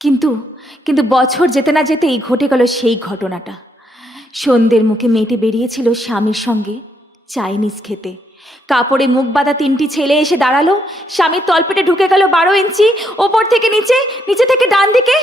কিন্তু কিন্তু বছর যেতে না যেতেই ঘটে গেল সেই ঘটনাটা। সন্ধ্যের মুখে মেয়েটি বেরিয়েছিল স্বামীর সঙ্গে চাইনিজ খেতে। কাপড়ে মুখ বাঁধা তিনটি ছেলে এসে দাঁড়াল। স্বামীর তলপেটে ঢুকে গেল বারো ইঞ্চি, ওপর থেকে নিচে নিচে থেকে ডান দিকে।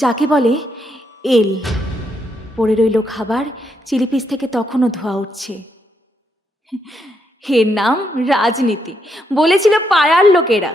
যাকে বলে এল। পড়ে রইল খাবার চিলিপিস থেকে তখনও ধোয়া উঠছে। এর নাম রাজনীতি, বলেছিল পাড়ার লোকেরা।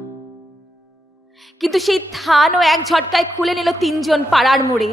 কিন্তু সেই থানও এক ঝটকায় খুলে নিল তিনজন পাড়ার মোড়ে।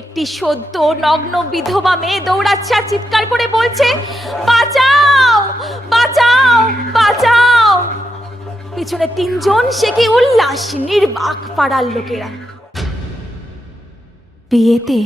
একটি সদ্য নগ্ন বিধবা মেয়ে দৌড়াচ্ছে আর চিৎকার করে বলছে, বাঁচাও বাঁচাও বাঁচাও। পিছনে তিনজন, সে কি উল্লাস, নির্বাক পাড়ার লোকেরা। বিয়েতে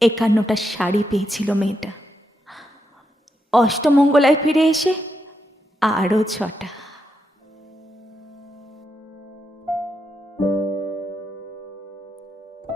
একান্নটা শাড়ি পেয়েছিল মেয়েটা। অষ্টমঙ্গলায় ফিরে এসে আরও ছটা।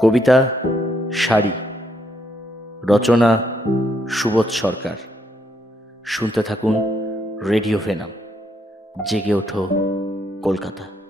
কবিতা শাড়ি রচনা সুবোধ সরকার। শুনতে থাকুন রেডিও ভেনাম জেগে ওঠো কলকাতা।